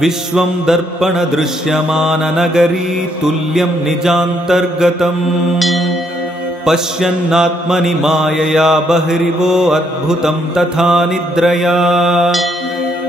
विश्वं दर्पणदृश्यमाननगरी तुल्यं निजान्तर्गतम्। पश्यन्नात्मनि मायया बह्रिवो अद्भुतं तथा निद्रया।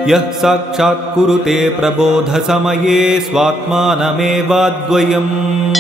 यः साक्षात्कुरुते प्रबोधसमये स्वात्मानमेवाद्वयम्।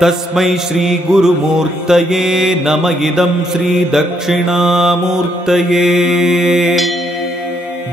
तस्मै श्रीगुरुमूर्तये नम इदं श्रीदक्षिणामूर्तये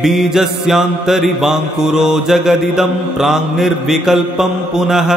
बीजस्यान्तरिवाङ्कुरो जगदिदं प्राङ्निर्विकल्पं पुनः।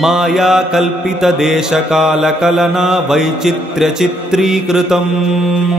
मायाकल्पितदेशकालकलना वैचित्र्यचित्रीकृतम्।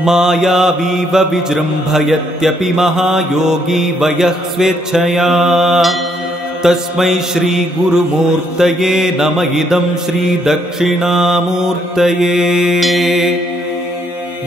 मायावीव विजृम्भयत्यपि महायोगी वयः स्वेच्छया। तस्मै श्रीगुरुमूर्तये नम। इदं श्रीदक्षिणामूर्तये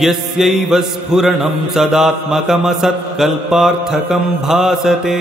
यस्यैव स्फुरणं सदात्मकमसत्कल्पार्थकं भासते।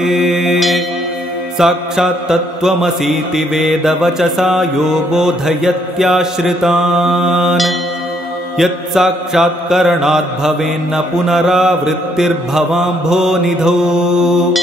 साक्षात्तत्त्वमसीति वेदवचसा यो बोधयत्याश्रितान्। यत्साक्षात्करणाद्भवेन्न पुनरावृत्तिर्भवाम्भोनिधौ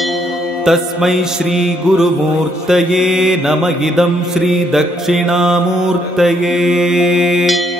तस्मै श्रीगुरुमूर्तये नम। इदं श्रीदक्षिणामूर्तये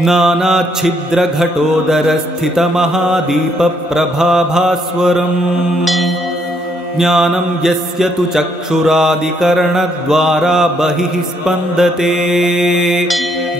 नानाच्छिद्रघटोदरस्थितमहादीपप्रभाभास्वरम्। ज्ञानं यस्य तु चक्षुरादिकरणद्वारा बहिः स्पन्दते।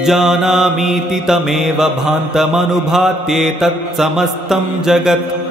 जानामीति तमेव भान्तमनुभात्येतत्समस्तं जगत्।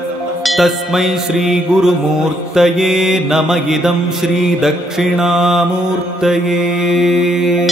तस्मै श्रीगुरुमूर्तये नम इदं श्रीदक्षिणामूर्तये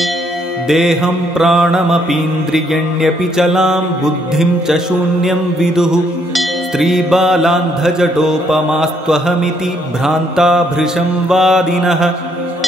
देहं प्राणमपीन्द्रियण्यपि चलां बुद्धिं च शून्यं विदुः। स्त्रीबालान्धजटोपमास्त्वहमिति भ्रान्ता भृशं वादिनः।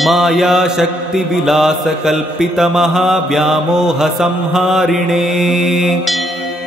मायाशक्तिविलासकल्पितमहाव्यामोहसंहारिणे।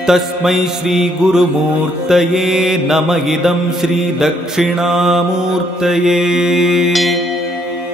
तस्मै श्रीगुरुमूर्तये नम इदं श्रीदक्षिणामूर्तये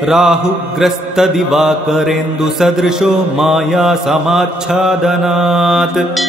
राहुग्रस्तदिवाकरेन्दुसदृशो मायासमाच्छादनात्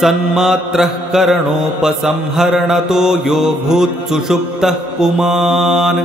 सन्मात्रः करणोपसंहरणतो यो भूत्सुषुप्तः पुमान्।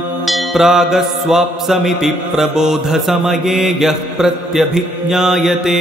प्रागस्वाप्समिति प्रबोधसमये यः प्रत्यभिज्ञायते।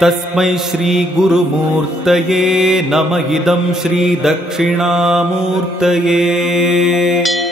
तस्मै श्रीगुरुमूर्तये नम। इदं श्रीदक्षिणामूर्तये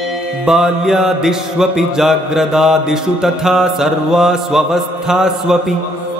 बाल्यादिष्वपि जाग्रदादिषु तथा सर्वास्वस्थास्वपि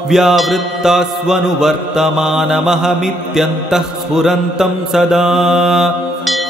व्यावृत्तास्वनुवर्तमानमहमित्यन्तः स्फुरन्तं सदा।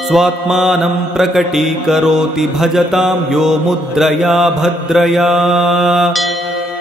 स्वात्मानं प्रकटीकरोति भजतां यो मुद्रया भद्रया।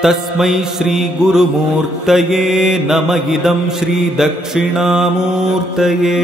तस्मै श्रीगुरुमूर्तये नम इदं श्रीदक्षिणामूर्तये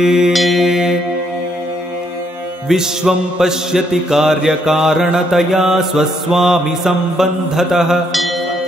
विश्वं पश्यति कार्यकारणतया स्वस्वामि सम्बन्धतः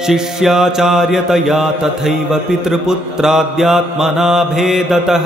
शिष्याचार्यतया तथैव पितृपुत्राद्यात्मना भेदतः।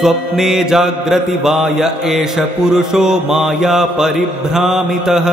स्वप्ने जाग्रति वाय एष पुरुषो माया परिभ्रामितः।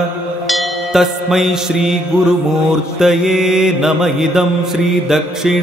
तस्मै श्रीगुरुमूर्तये नम इदं श्रीदक्षिणामूर्तये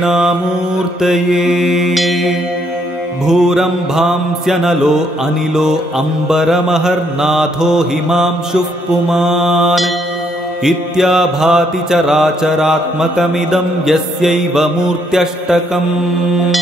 भूरम्भांस्यनलो अनिलो अम्बरमहर्नाथो हिमांशुः पुमान्। इत्याभाति चराचरात्मकमिदं यस्यैव मूर्त्यष्टकम्।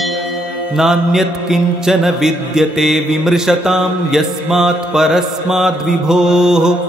नान्यत् किञ्चन विद्यते विमृशतां यस्मात् परस्माद्विभोः।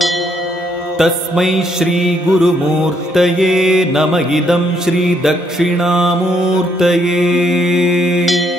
तस्मै श्रीगुरुमूर्तये नम इदं श्रीदक्षिणामूर्तये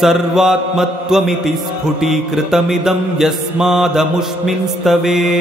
सर्वात्मत्वमिति स्फुटीकृतमिदं यस्मादमुष्मिंस्तवे।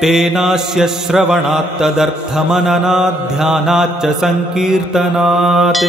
तेनास्य श्रवणात्तदर्थमननाध्यानाच्च सङ्कीर्तनात्।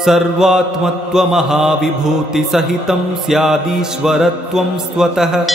सर्वात्मत्वमहाविभूतिसहितं स्यादीश्वरत्वं स्वतः।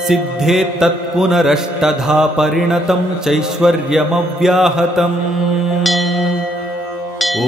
सिद्धेत्तत्पुनरष्टधा परिणतं चैश्वर्यमव्याहतम्। ओ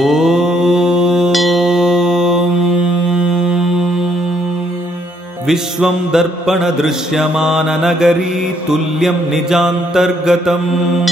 विश्वं दर्पणदृश्यमाननगरी तुल्यं निजान्तर्गतम्।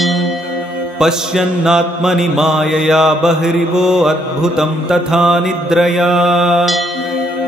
पश्यन्नात्मनि मायया बह्रिवो अद्भुतं तथा निद्रया।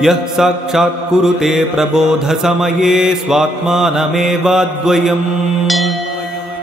यः साक्षात्कुरुते प्रबोधसमये स्वात्मानमेवाद्वयम्।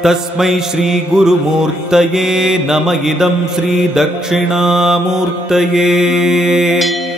तस्मै श्रीगुरुमूर्तये नम इदं श्रीदक्षिणामूर्तये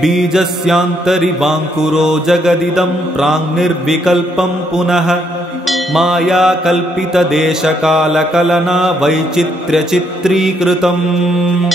बीजस्यान्तरिवाङ्कुरो जगदिदं प्राङ्निर्विकल्पं पुनः मायाकल्पितदेशकालकलना वैचित्र्यचित्रीकृतम्।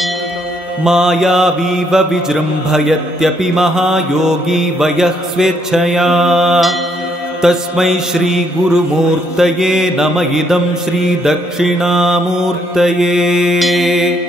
मायावीव विजृम्भयत्यपि महायोगी वयः स्वेच्छया। तस्मै श्रीगुरुमूर्तये नम। इदं श्रीदक्षिणामूर्तये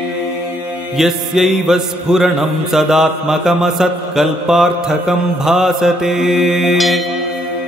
यस्यैव स्फुरणं सदात्मकमसत्कल्पार्थकं भासते।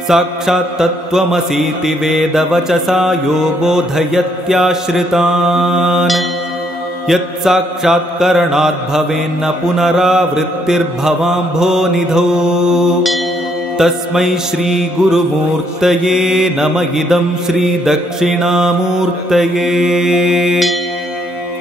साक्षात्तत्त्वमसीति वेदवचसा यो बोधयत्याश्रितान्। यत्साक्षात्करणाद्भवेन्न पुनरावृत्तिर्भवाम्भोनिधौ तस्मै श्रीगुरुमूर्तये नम। इदं श्रीदक्षिणामूर्तये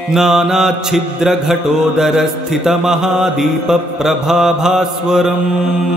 नानाच्छिद्रघटोदरस्थितमहादीपप्रभाभास्वरम्।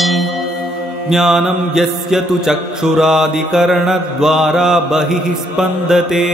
ज्ञानं यस्य तु चक्षुरादिकरणद्वारा बहिः स्पन्दते।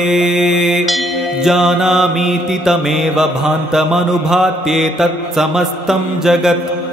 जानामीति तमेव भान्तमनुभात्येतत्समस्तं जगत्।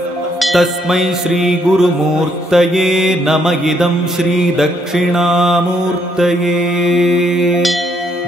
तस्मै श्रीगुरुमूर्तये नम इदं श्रीदक्षिणामूर्तये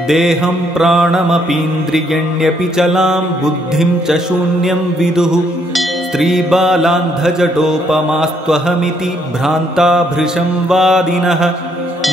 देहं प्राणमपीन्द्रियण्यपि चलां बुद्धिं च शून्यं विदुः। स्त्रीबालान्धजटोपमास्त्वहमिति भ्रान्ताभृशं वादिनः।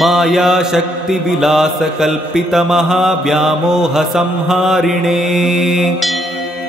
मायाशक्तिविलासकल्पितमहाव्यामोहसंहारिणे।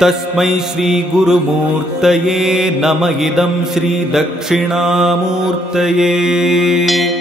तस्मै श्रीगुरुमूर्तये नम इदं श्रीदक्षिणामूर्तये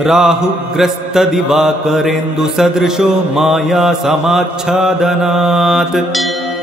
राहुग्रस्तदिवाकरेन्दुसदृशो मायासमाच्छादनात्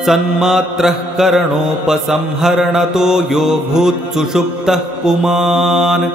सन्मात्रः करणोपसंहरणतो यो भूत्सुषुप्तः पुमान्।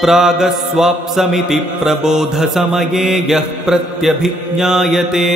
प्रागस्वाप्समिति प्रबोधसमये यः प्रत्यभिज्ञायते।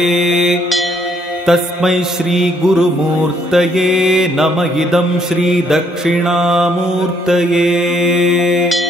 तस्मै श्रीगुरुमूर्तये नम इदं श्रीदक्षिणामूर्तये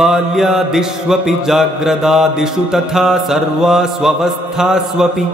बाल्यादिष्वपि जाग्रदादिषु तथा सर्वास्वस्थास्वपि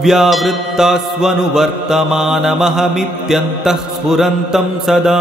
व्यावृत्तास्वनुवर्तमानमहमित्यन्तः स्फुरन्तं सदा।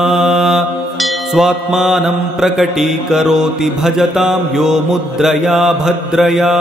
स्वात्मानं प्रकटीकरोति भजतां यो मुद्रया भद्रया।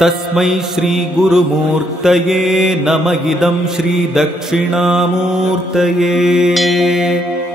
तस्मै श्रीगुरुमूर्तये नम। इदं श्रीदक्षिणामूर्तये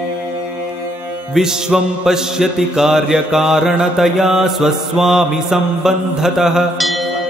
विश्वं पश्यति कार्यकारणतया स्वस्वामि सम्बन्धतः।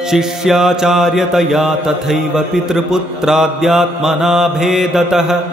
शिष्याचार्यतया तथैव पितृपुत्राद्यात्मना भेदतः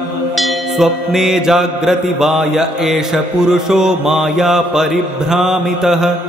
स्वप्ने जाग्रति वाय एष पुरुषो माया परिभ्रामितः।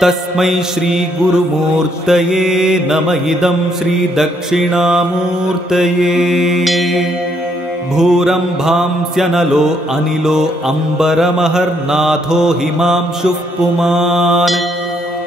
तस्मै श्रीगुरुमूर्तये नम। इदं श्रीदक्षिणामूर्तये भूरम्भांस्यनलो अनिलो अम्बरमहर्नाथो हिमांशुः पुमान्।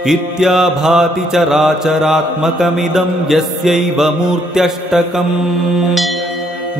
इत्याभाति चराचरात्मकमिदं यस्यैव मूर्त्यष्टकम्।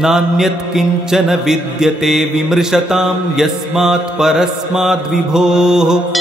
नान्यत् किञ्चन विद्यते विमृशतां यस्मात् परस्माद्विभोः।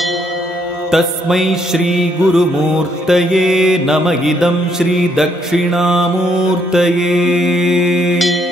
तस्मै श्रीगुरुमूर्तये नम इदं श्रीदक्षिणामूर्तये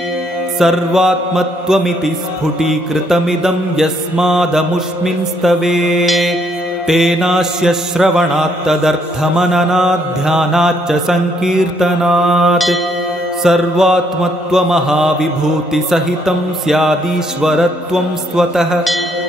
सर्वात्मत्वमिति स्फुटीकृतमिदं यस्मादमुष्मिंस्तवे। तेनास्य श्रवणात् तदर्थमननाध्यानाच्च सङ्कीर्तनात्। सर्वात्मत्वमहाविभूतिसहितं स्यादीश्वरत्वं स्वतः।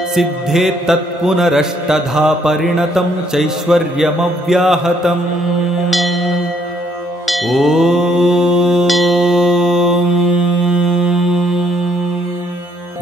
सिद्धेत्तत्पुनरष्टधा परिणतं चैश्वर्यमव्याहतम्। ओ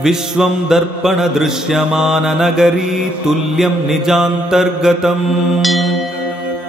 विश्वं दर्पणदृश्यमाननगरी तुल्यं निजान्तर्गतम्।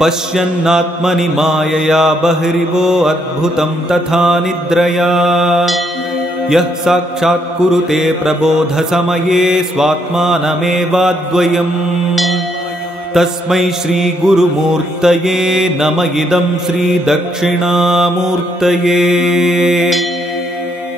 पश्यन्नात्मनि मायया बहिरिवो अद्भुतं तथा निद्रया। यः साक्षात् कुरुते प्रबोधसमये स्वात्मानमेवाद्वयम्। तस्मै श्रीगुरुमूर्तये नम इदं श्रीदक्षिणामूर्तये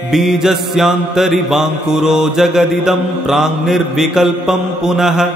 बीजस्यान्तरिवाङ्कुरो जगदिदं प्राङ्निर्विकल्पं पुनः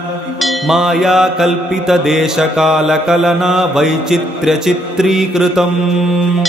मायाकल्पितदेशकालकलना वैचित्र्यचित्रीकृतम्।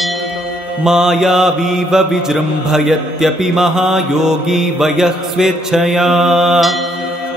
मायावीव विजृम्भयत्यपि महायोगी वयः स्वेच्छया।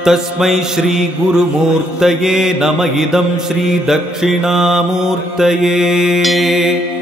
तस्मै श्रीगुरुमूर्तये नम। इदं श्रीदक्षिणामूर्तये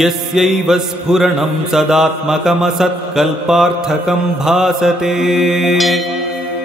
यस्यैव स्फुरणं सदात्मकमसत्कल्पार्थकं भासते।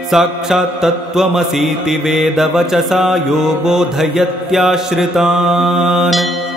साक्षात्तत्त्वमसीति वेदवचसा यो बोधयत्याश्रितान्।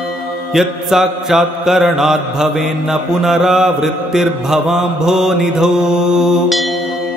यत्साक्षात्करणाद्भवेन्न पुनरावृत्तिर्भवाम्भोनिधौ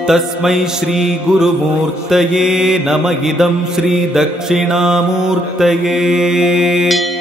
तस्मै श्रीगुरुमूर्तये नम इदं श्रीदक्षिणामूर्तये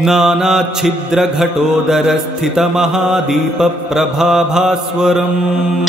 नानाच्छिद्रघटोदरस्थितमहादीपप्रभाभास्वरम्।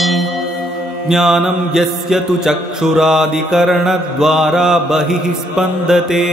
ज्ञानं यस्य तु चक्षुरादिकरणद्वारा बहिः स्पन्दते।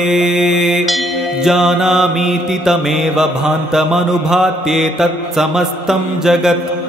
जानामीति तमेव भान्तमनुभात्येतत्समस्तं जगत्।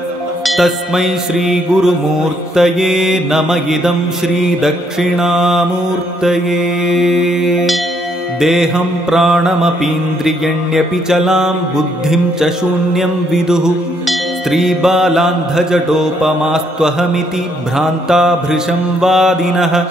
तस्मै श्रीगुरुमूर्तये नम इदं श्रीदक्षिणामूर्तये देहं प्राणमपीन्द्रियण्यपि चलां बुद्धिं च शून्यं विदुः। स्त्रीबालान्धजटोपमास्त्वहमिति भ्रान्ताभृशं वादिनः।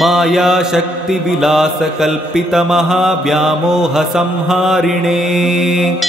मायाशक्तिविलासकल्पितमहाव्यामोहसंहारिणे।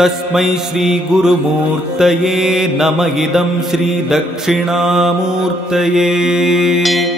तस्मै श्रीगुरुमूर्तये नम इदं श्रीदक्षिणामूर्तये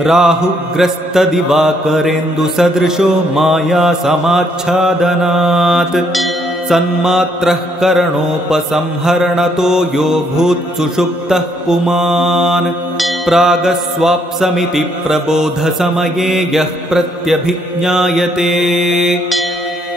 राहुग्रस्तदिवाकरेन्दुसदृशो मायासमाच्छादनात् सन्मात्रः करणोपसंहरणतो यो भूत्सुषुप्तः पुमान्। प्रागस्वाप्समिति प्रबोधसमये यः प्रत्यभिज्ञायते।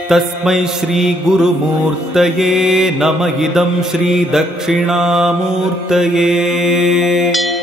तस्मै श्रीगुरुमूर्तये नम इदं श्रीदक्षिणामूर्तये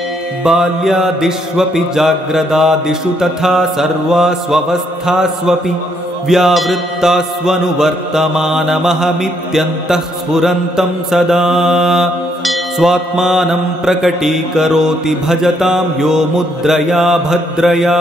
बाल्यादिष्वपि जाग्रदादिषु तथा सर्वास्वस्थास्वपि व्यावृत्तास्वनुवर्तमानमहमित्यन्तः स्फुरन्तं सदा। स्वात्मानं प्रकटीकरोति भजतां यो मुद्रया भद्रया।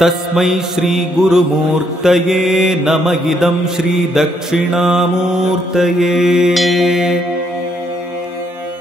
तस्मै श्रीगुरुमूर्तये नम। इदं श्रीदक्षिणामूर्तये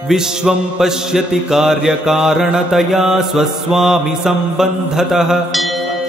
विश्वं पश्यति कार्यकारणतया स्वस्वामिसम्बन्धतः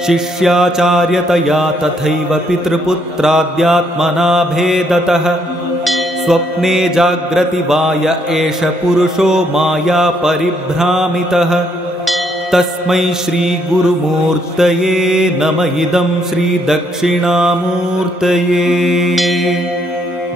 शिष्याचार्यतया तथैव पितृपुत्राद्यात्मना भेदतः। स्वप्ने जाग्रति वाय एष पुरुषो माया परिभ्रामितः। तस्मै श्रीगुरुमूर्तये नम इदं श्रीदक्षिणामूर्तये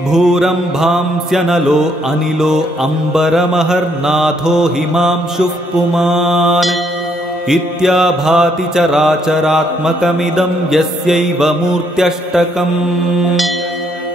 भूरम्भांस्यनलो अनिलो अम्बरमहर्नाथो हिमांशुः पुमान्। इत्याभाति चराचरात्मकमिदं यस्यैव मूर्त्यष्टकम्।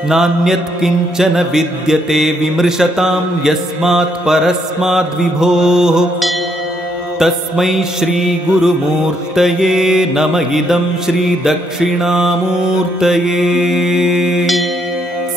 नान्यत् किञ्चन विद्यते विमृशतां यस्मात् परस्माद्विभोः। तस्मै श्रीगुरुमूर्तये नम इदं श्रीदक्षिणामूर्तये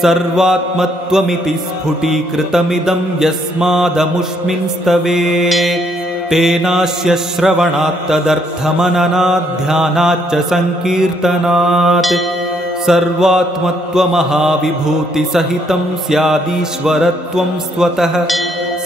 सर्वात्मत्वमिति स्फुटीकृतमिदं यस्मादमुष्मिंस्तवे। तेनास्य श्रवणात्तदर्थमननाध्यानाच्च सङ्कीर्तनात्। सर्वात्मत्वमहाविभूतिसहितं स्यादीश्वरत्वं स्वतः।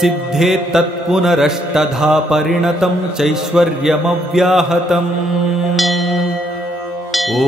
सिद्धेत्तत्पुनरष्टधा परिणतं चैश्वर्यमव्याहतम्। ओ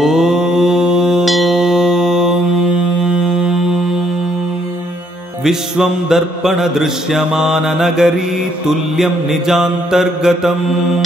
विश्वं दर्पणदृश्यमाननगरी तुल्यं निजान्तर्गतम्।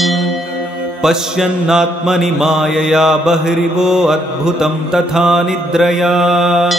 पश्यन्नात्मनि मायया बहिरिवो अद्भुतं तथा निद्रया।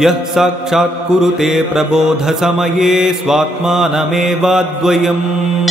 यः साक्षात् कुरुते प्रबोधसमये स्वात्मानमेवाद्वयम्।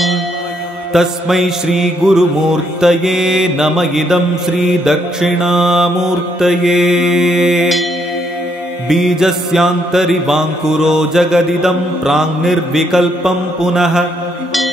तस्मै श्रीगुरुमूर्तये नम इदं श्रीदक्षिणामूर्तये बीजस्यान्तरिवाङ्कुरो जगदिदं प्राङ्निर्विकल्पं पुनः।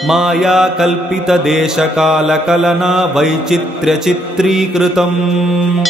मायाकल्पितदेशकालकलना वैचित्र्यचित्रीकृतम्।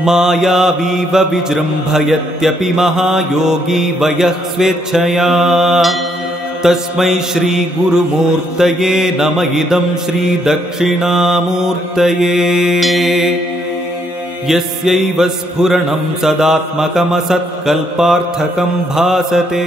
मायावीव विजृम्भयत्यपि महायोगी वयः स्वेच्छया। तस्मै श्रीगुरुमूर्तये नम। इदं श्रीदक्षिणामूर्तये यस्यैव स्फुरणं सदात्मकमसत्कल्पार्थकं भासते।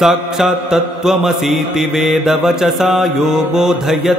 साक्षात्तत्त्वमसीति वेदवचसा यो बोधयत्याश्रितान्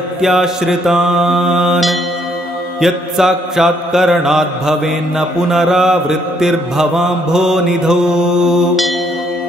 यत्साक्षात्करणाद्भवेन्न पुनरावृत्तिर्भवाम्भोनिधौ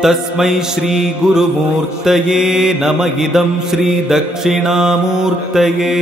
तस्मै श्रीगुरुमूर्तये नम इदं श्रीदक्षिणामूर्तये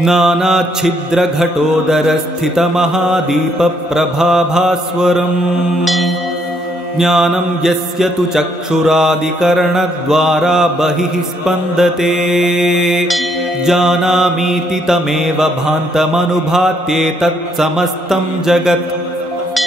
नानाच्छिद्रघटोदरस्थितमहादीपप्रभाभास्वरम्। ज्ञानं यस्य तु चक्षुरादिकरणद्वारा बहिः स्पन्दते। जानामीति तमेव भान्तमनुभात्येतत्समस्तं जगत्।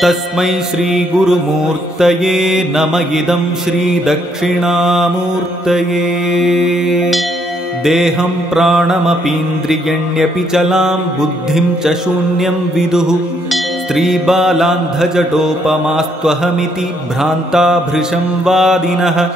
तस्मै श्रीगुरुमूर्तये नम इदं श्रीदक्षिणामूर्तये देहं प्राणमपीन्द्रियण्यपि चलां बुद्धिं च शून्यं विदुः। स्त्रीबालान्धजटोपमास्त्वहमिति भ्रान्ताभृशं वादिनः।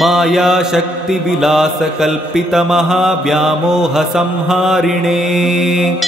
मायाशक्तिविलासकल्पितमहाव्यामोहसंहारिणे।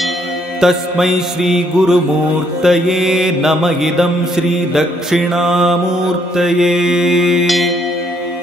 तस्मै श्रीगुरुमूर्तये नम इदं श्रीदक्षिणामूर्तये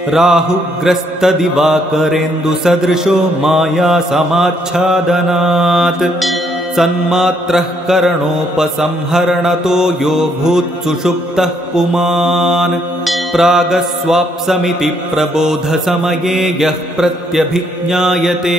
राहुग्रस्तदिवाकरेन्दुसदृशो मायासमाच्छादनात् सन्मात्रः करणोपसंहरणतो यो भूत्सुषुप्तः पुमान्। प्रागस्वाप्समिति प्रबोधसमये यः प्रत्यभिज्ञायते।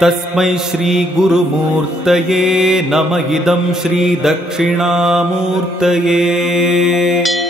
तस्मै श्रीगुरुमूर्तये नम इदं श्रीदक्षिणामूर्तये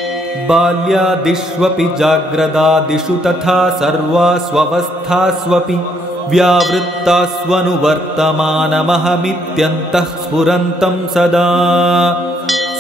बाल्यादिष्वपि जाग्रदादिषु तथा सर्वास्वस्थास्वपि व्यावृत्तास्वनुवर्तमानमहमित्यन्तः स्फुरन्तं सदा।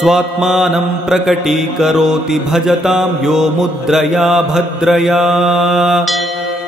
स्वात्मानं प्रकटीकरोति भजतां यो मुद्रया भद्रया।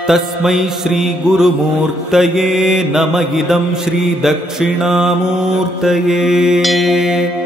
तस्मै श्रीगुरुमूर्तये नम। इदं श्रीदक्षिणामूर्तये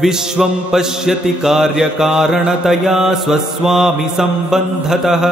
विश्वं पश्यति कार्यकारणतया स्वस्वामि सम्बन्धतः।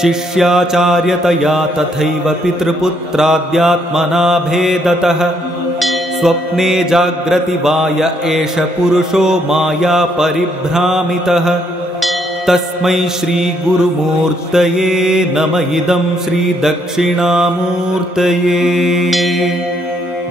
शिष्याचार्यतया तथैव पितृपुत्राद्यात्मना भेदतः स्वप्ने जाग्रति वाय एष पुरुषो माया परिभ्रामितः। तस्मै श्रीगुरुमूर्तये नम इदं श्रीदक्षिणामूर्तये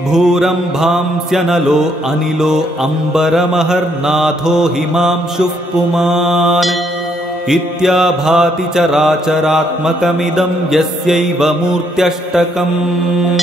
भूरम्भांस्यनलो अनिलो अम्बरमहर्नाथो हिमांशुः पुमान्। इत्याभाति चराचरात्मकमिदं यस्यैव मूर्त्यष्टकम्।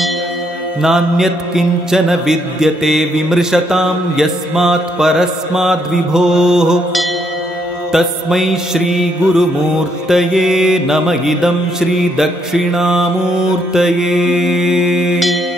नान्यत्किञ्चन विद्यते विमृशतां यस्मात् परस्माद्विभोः। तस्मै श्रीगुरुमूर्तये नम। इदं श्रीदक्षिणामूर्तये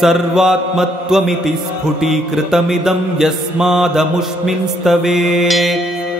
सर्वात्मत्वमिति स्फुटीकृतमिदं यस्मादमुष्मिंस्तवे।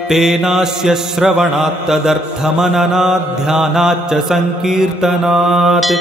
तेनास्य श्रवणात्तदर्थमननाध्यानाच्च सङ्कीर्तनात्।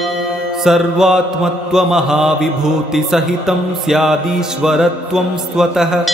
सर्वात्मत्वमहाविभूतिसहितं स्यादीश्वरत्वं स्वतः।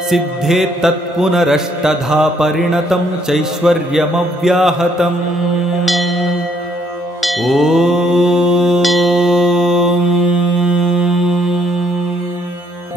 सिद्धेत्तत्पुनरष्टधा परिणतं चैश्वर्यमव्याहतम्। ओ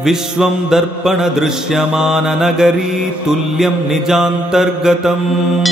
विश्वं दर्पणदृश्यमाननगरी तुल्यं निजान्तर्गतम्।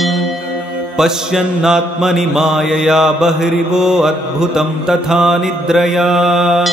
पश्यन्नात्मनि मायया बह्रिवो अद्भुतं तथा निद्रया।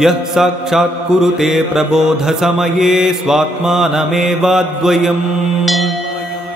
यः साक्षात्कुरुते प्रबोधसमये स्वात्मानमेवाद्वयम्।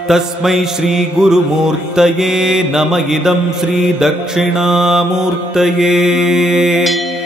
तस्मै श्रीगुरुमूर्तये नम इदं श्रीदक्षिणामूर्तये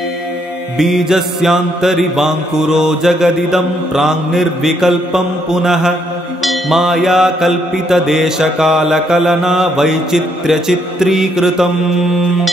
बीजस्यान्तरिवाङ्कुरो जगदिदं प्राङ्निर्विकल्पं पुनः। मायाकल्पितदेशकालकलना वैचित्र्यचित्रीकृतम्।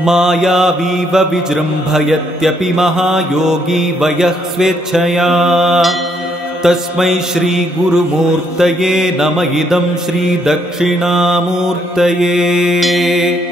मायावीव विजृम्भयत्यपि महायोगी वयः स्वेच्छया। तस्मै श्रीगुरुमूर्तये नम। इदं श्रीदक्षिणामूर्तये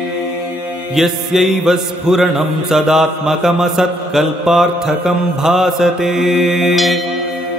यस्यैव स्फुरणं सदात्मकमसत्कल्पार्थकं भासते।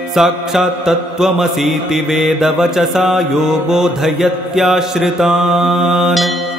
साक्षात्तत्त्वमसीति वेदवचसा यो बोधयत्याश्रितान्।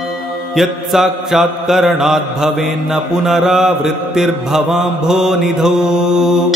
यत्साक्षात्करणाद्भवेन्न पुनरावृत्तिर्भवाम्भोनिधौ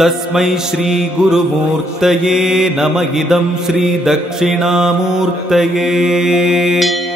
तस्मै श्रीगुरुमूर्तये नम इदं श्रीदक्षिणामूर्तये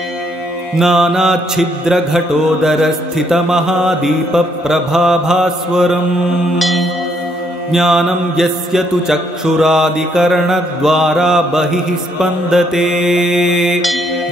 नानाच्छिद्रघटोदरस्थितमहादीपप्रभाभास्वरम्। ज्ञानं यस्य तु चक्षुरादिकरणद्वारा बहिः स्पन्दते।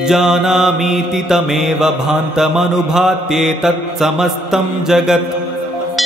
जानामीति तमेव भान्तमनुभात्येतत्समस्तं जगत्।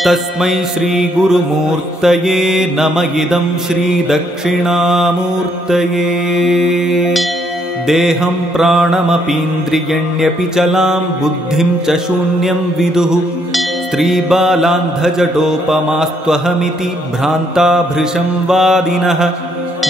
तस्मै श्रीगुरुमूर्तये नम इदं श्रीदक्षिणामूर्तये देहं प्राणमपीन्द्रियण्यपि चलां बुद्धिं च शून्यं विदुः। स्त्रीबालान्धजटोपमास्त्वहमिति भ्रान्ता भृशं वादिनः।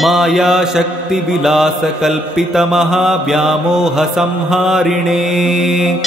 मायाशक्तिविलासकल्पितमहाव्यामोहसंहारिणे।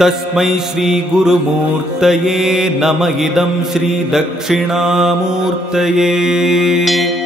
तस्मै श्रीगुरुमूर्तये नम इदं श्रीदक्षिणामूर्तये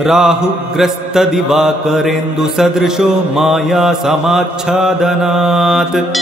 राहुग्रस्तदिवाकरेन्दुसदृशो मायासमाच्छादनात्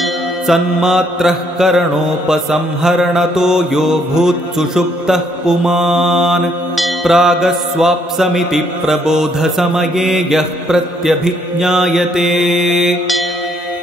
सन्मात्रः करणोपसंहरणतो यो भूत्सुषुप्तः पुमान्। प्रागस्वाप्समिति प्रबोधसमये यः प्रत्यभिज्ञायते।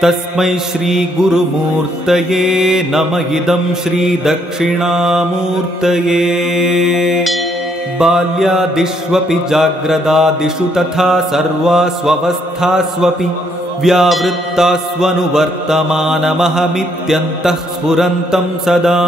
तस्मै श्रीगुरुमूर्तये नम इदं श्रीदक्षिणामूर्तये बाल्यादिष्वपि जाग्रदादिषु तथा सर्वास्वस्थास्वपि व्यावृत्तास्वनुवर्तमानमहमित्यन्तः स्फुरन्तं सदा।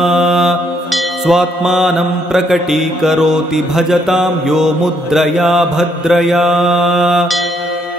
स्वात्मानं प्रकटीकरोति भजतां यो मुद्रया भद्रया।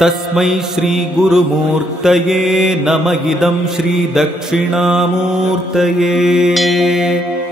तस्मै श्रीगुरुमूर्तये नम इदं श्रीदक्षिणामूर्तये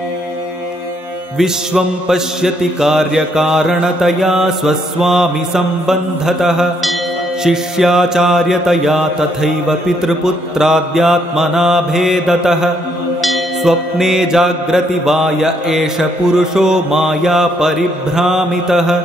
विश्वं पश्यति कार्यकारणतया स्वस्वामि सम्बन्धतः। शिष्याचार्यतया तथैव पितृपुत्राद्यात्मना भेदतः। स्वप्ने जाग्रति वाय एष पुरुषो माया परिभ्रामितः।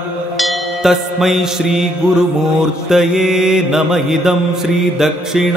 तस्मै श्रीगुरुमूर्तये नम इदं श्रीदक्षिणामूर्तये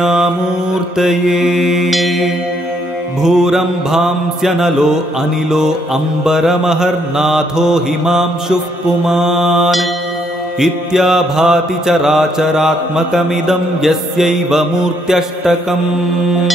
भूरम्भांस्यनलो अनिलो अम्बरमहर्नाथो हिमांशुः पुमान्। इत्याभाति चराचरात्मकमिदं यस्यैव मूर्त्यष्टकम्।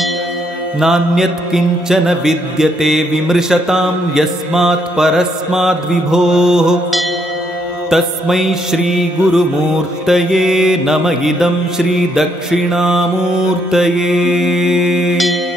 नान्यत् किञ्चन विद्यते विमृशतां यस्मात् परस्माद्विभोः। तस्मै श्रीगुरुमूर्तये नम इदं श्रीदक्षिणामूर्तये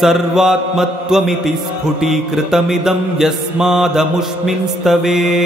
सर्वात्मत्वमिति स्फुटीकृतमिदं यस्मादमुष्मिंस्तवे।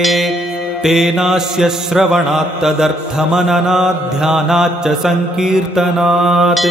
तेनास्य श्रवणात्तदर्थमननाध्यानाच्च सङ्कीर्तनात्।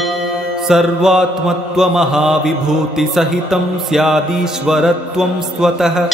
सर्वात्मत्वमहाविभूतिसहितं स्यादीश्वरत्वं स्वतः।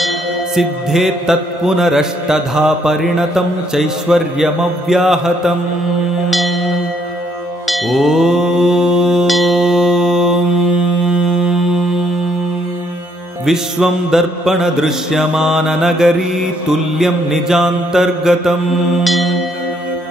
सिद्धेत्तत्पुनरष्टधा परिणतं चैश्वर्यमव्याहतम्। ओ विश्वं दर्पणदृश्यमाननगरी तुल्यं निजान्तर्गतम्।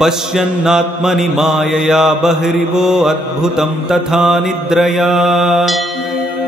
पश्यन्नात्मनि मायया बह्रिवो अद्भुतं तथा निद्रया।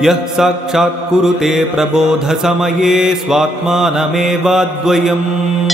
यः साक्षात्कुरुते प्रबोधसमये स्वात्मानमेवाद्वयम्।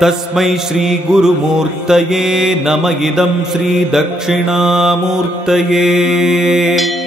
तस्मै श्रीगुरुमूर्तये नम इदं श्रीदक्षिणामूर्तये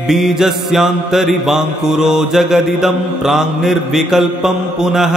बीजस्यान्तरिवाङ्कुरो जगदिदं प्राङ्निर्विकल्पं पुनः।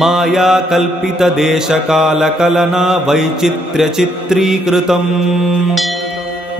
मायाकल्पितदेशकालकलना वैचित्र्यचित्रीकृतम्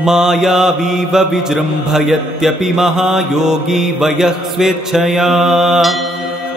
मायावीव विजृम्भयत्यपि महायोगी वयः स्वेच्छया।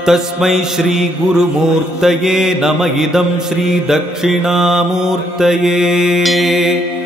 तस्मै श्रीगुरुमूर्तये नम। इदं श्रीदक्षिणामूर्तये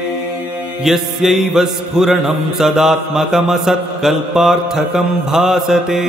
यस्यैव स्फुरणं सदात्मकमसत्कल्पार्थकं भासते।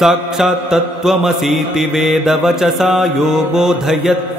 साक्षात्तत्त्वमसीति वेदवचसा यो बोधयत्याश्रितान्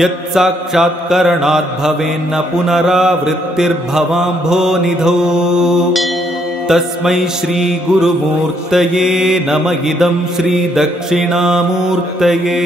यत्साक्षात्करणाद्भवेन्न पुनरावृत्तिर्भवाम्भोनिधौ तस्मै श्रीगुरुमूर्तये नम इदं श्रीदक्षिणामूर्तये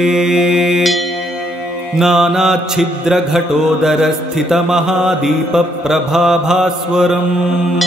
नानाच्छिद्रघटोदरस्थितमहादीपप्रभाभास्वरम्।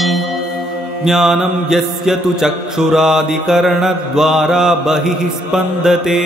ज्ञानं यस्य तु चक्षुरादिकरणद्वारा बहिः स्पन्दते।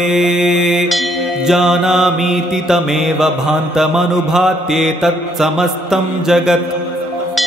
जानामीति तमेव भान्तमनुभात्येतत्समस्तं जगत्।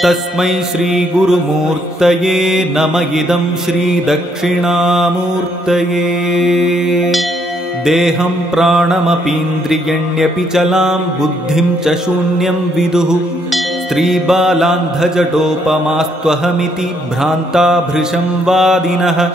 तस्मै श्रीगुरुमूर्तये नम इदं श्रीदक्षिणामूर्तये देहं प्राणमपीन्द्रियण्यपि चलां बुद्धिं च शून्यं विदुः। स्त्रीबालान्धजटोपमास्त्वहमिति भ्रान्ताभृशं वादिनः।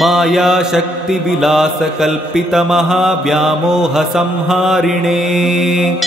मायाशक्तिविलासकल्पितमहाव्यामोहसंहारिणे।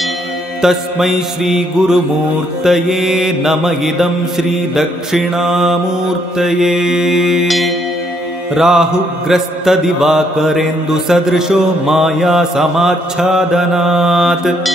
तस्मै श्रीगुरुमूर्तये नम इदं श्रीदक्षिणामूर्तये राहुग्रस्तदिवाकरेन्दुसदृशो मायासमाच्छादनात्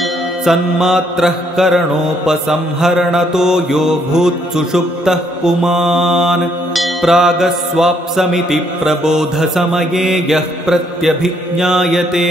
सन्मात्रः करणोपसंहरणतो यो भूत्सुषुप्तः पुमान्। प्रागस्वाप्समिति प्रबोधसमये यः प्रत्यभिज्ञायते।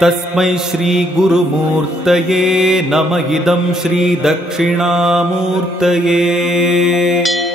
तस्मै श्रीगुरुमूर्तये नम इदं श्रीदक्षिणामूर्तये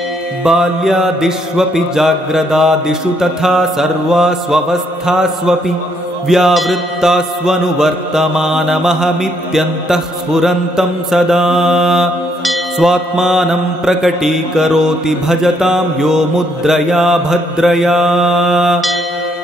बाल्यादिष्वपि जाग्रदादिषु तथा सर्वास्वस्थास्वपि व्यावृत्तास्वनुवर्तमानमहमित्यन्तः स्फुरन्तं सदा। स्वात्मानं प्रकटीकरोति भजतां यो मुद्रया भद्रया।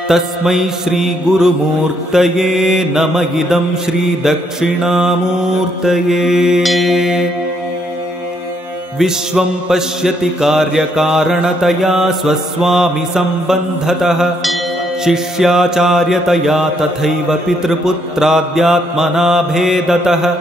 तस्मै श्रीगुरुमूर्तये नम। इदं श्रीदक्षिणामूर्तये विश्वं पश्यति कार्यकारणतया स्वस्वामि सम्बन्धतः। शिष्याचार्यतया तथैव पितृपुत्राद्यात्मना भेदतः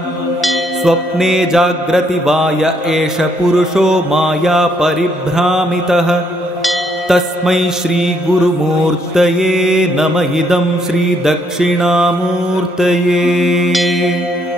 स्वप्ने जाग्रति वाय एष पुरुषो माया परिभ्रामितः। तस्मै श्रीगुरुमूर्तये नम। इदं श्रीदक्षिणामूर्तये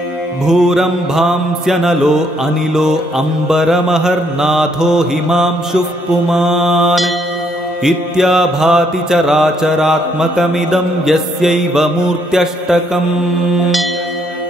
भूरम्भांस्यनलो अनिलो अम्बरमहर्नाथो हिमांशुः पुमान्। इत्याभाति चराचरात्मकमिदं यस्यैव मूर्त्यष्टकम्।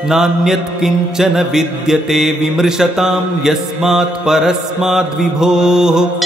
नान्यत्किञ्चन विद्यते विमृशतां यस्मात् परस्माद्विभोः।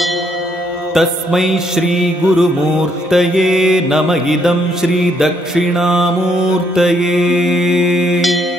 तस्मै श्रीगुरुमूर्तये नम इदं श्रीदक्षिणामूर्तये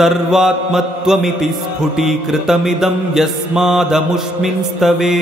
सर्वात्मत्वमिति स्फुटीकृतमिदं यस्मादमुष्मिंस्तवे।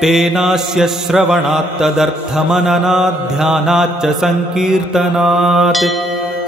तेनास्य श्रवणात्तदर्थमननाध्यानाच्च सङ्कीर्तनात्।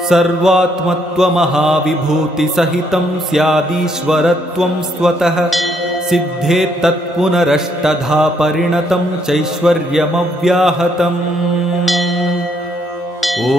सर्वात्मत्वमहाविभूतिसहितं स्यादीश्वरत्वं स्वतः। सिद्धेत्तत्पुनरष्टधा परिणतं चैश्वर्यमव्याहतम्। ओ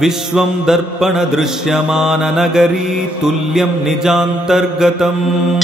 विश्वं दर्पणदृश्यमाननगरी तुल्यं निजान्तर्गतम्।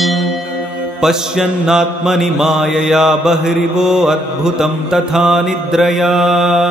पश्यन्नात्मनि मायया बह्रिवो अद्भुतं तथा निद्रया।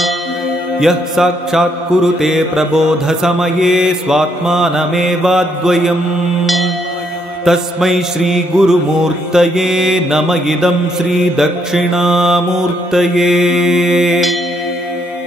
यः साक्षात् कुरुते प्रबोधसमये स्वात्मानमेवाद्वयम्। तस्मै श्रीगुरुमूर्तये नम इदं श्रीदक्षिणामूर्तये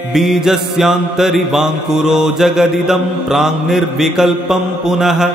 बीजस्यान्तरिवाङ्कुरो जगदिदं प्राङ्निर्विकल्पं पुनः।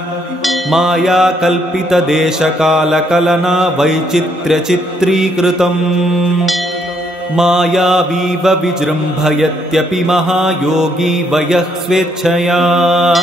मायाकल्पितदेशकालकलना वैचित्र्यचित्रीकृतम्। मायावीव विजृम्भयत्यपि महायोगी वयः स्वेच्छया।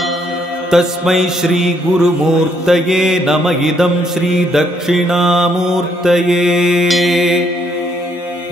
तस्मै श्रीगुरुमूर्तये नम। इदं श्रीदक्षिणामूर्तये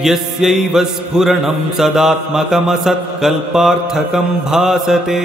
यस्यैव स्फुरणं सदात्मकमसत्कल्पार्थकं भासते।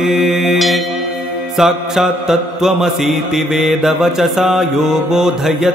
साक्षात्तत्त्वमसीति वेदवचसा यो बोधयत्याश्रितान्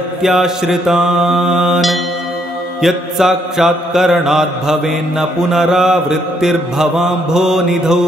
यत्साक्षात्करणाद्भवेन्न पुनरावृत्तिर्भवाम्भोनिधौ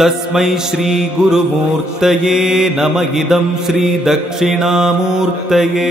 तस्मै श्रीगुरुमूर्तये नम इदं श्रीदक्षिणामूर्तये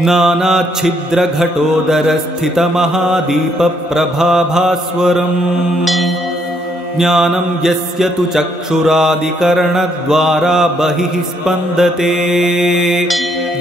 नानाच्छिद्रघटोदरस्थितमहादीपप्रभाभास्वरम्। ज्ञानं यस्य तु चक्षुरादिकरणद्वारा बहिः स्पन्दते।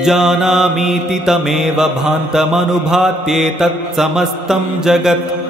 जानामीति तमेव भान्तमनुभात्येतत्समस्तं जगत्।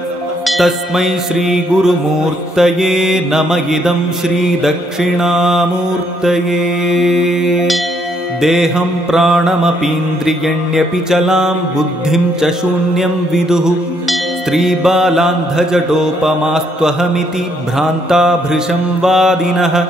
तस्मै श्रीगुरुमूर्तये नम इदं श्रीदक्षिणामूर्तये देहं प्राणमपीन्द्रियण्यपि चलां बुद्धिं च शून्यं विदुः। स्त्रीबालान्धजटोपमास्त्वहमिति भ्रान्ताभृशं वादिनः।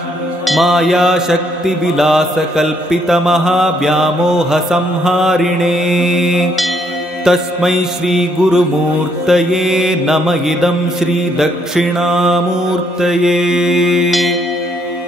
मायाशक्तिविलासकल्पितमहाव्यामोहसंहारिणे। तस्मै श्रीगुरुमूर्तये नम इदं श्रीदक्षिणामूर्तये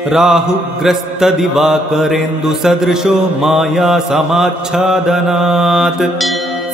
राहुग्रस्तदिवाकरेन्दुसदृशो माया समाच्छादनात्।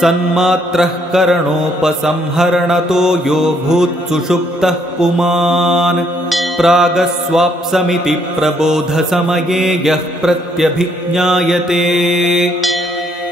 सन्मात्रः करणोपसंहरणतो यो भूत्सुषुप्तः पुमान्। प्रागस्वाप्समिति प्रबोधसमये यः प्रत्यभिज्ञायते।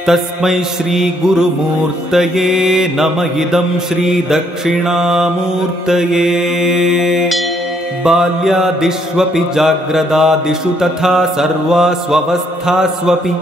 तस्मै श्रीगुरुमूर्तये नम इदं श्रीदक्षिणामूर्तये बाल्यादिष्वपि जाग्रदादिषु तथा सर्वास्वस्थास्वपि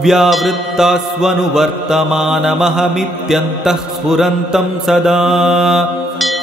व्यावृत्तास्वनुवर्तमानमहमित्यन्तः स्फुरन्तं सदा।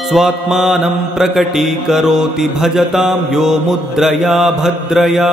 स्वात्मानं प्रकटीकरोति भजतां यो मुद्रया भद्रया।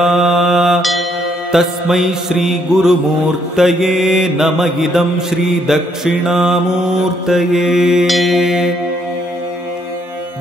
तस्मै श्रीगुरुमूर्तये नम। इदं श्रीदक्षिणामूर्तये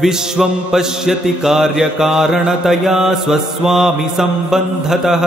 विश्वं पश्यति कार्यकारणतया स्वस्वामि सम्बन्धतः।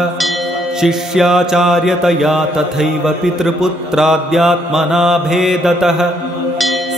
शिष्याचार्यतया तथैव पितृपुत्राद्यात्मना भेदतः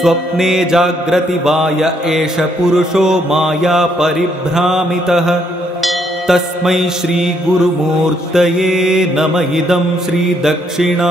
स्वप्ने जाग्रति वाय एष पुरुषो माया परिभ्रामितः। तस्मै श्रीगुरुमूर्तये नम। इदं श्रीदक्षिणामूर्तये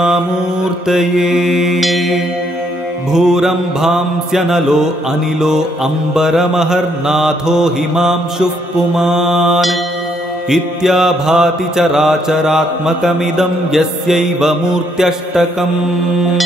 भूरम्भांस्यनलो अनिलो अम्बरमहर्नाथो हिमांशुः पुमान्। इत्याभाति चराचरात्मकमिदं यस्यैव मूर्त्यष्टकम्।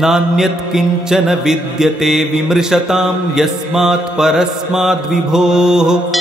नान्यत्किञ्चन विद्यते विमृशतां यस्मात् परस्माद्विभोः।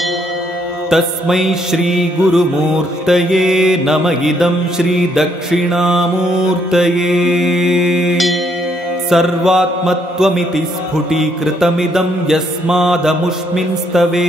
तस्मै श्रीगुरुमूर्तये नम इदं श्रीदक्षिणामूर्तये सर्वात्मत्वमिति स्फुटीकृतमिदं यस्मादमुष्मिंस्तवे।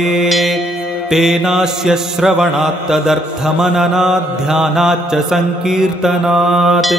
तेनास्य श्रवणात्तदर्थमननाध्यानाच्च सङ्कीर्तनात्।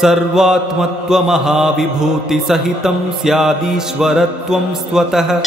सर्वात्मत्वमहाविभूतिसहितं स्यादीश्वरत्वं स्वतः।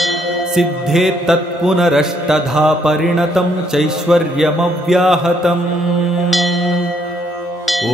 सिद्धेत्तत्पुनरष्टधा परिणतं चैश्वर्यमव्याहतम्। ओ